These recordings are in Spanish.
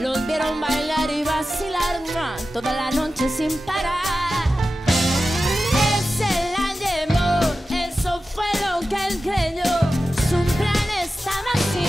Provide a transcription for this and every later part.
Los vieron bailar y vacilar no, toda la noche sin parar. Ese la llevó, eso fue lo que él creyó. Su plan estaba así,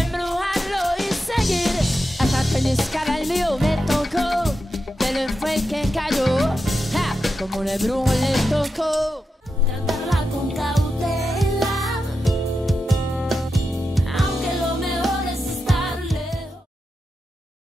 embrujarlo y seguir. Hasta pellizcar al mío me tocó, pero fue que cayó. Como un brujo le tocó.